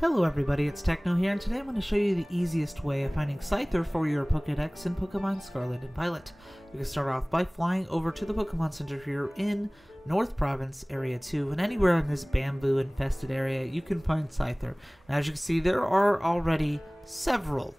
Hello everybody, it's Techno here, and today I'm going to show you the easiest way of finding Scyther for your Pokedex in Pokemon Scarlet and Violet. You can start off by flying over to the Pokemon Center here in North Province, Area 2, and anywhere in this bamboo-infested area you can find Scyther. And as you can see, there are already several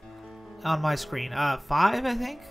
on my screen. Uh, five, I think?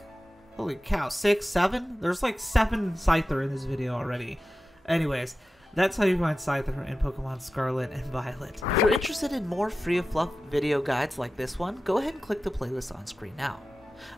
Holy cow, six, seven? There's like seven Scyther in this video already. Anyways, that's how you find Scyther in Pokemon Scarlet and Violet. If you're interested in more free of fluff video guides like this one, go ahead and click the playlist on screen now.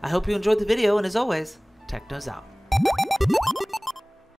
I hope you enjoyed the video, and as always, Techno's out.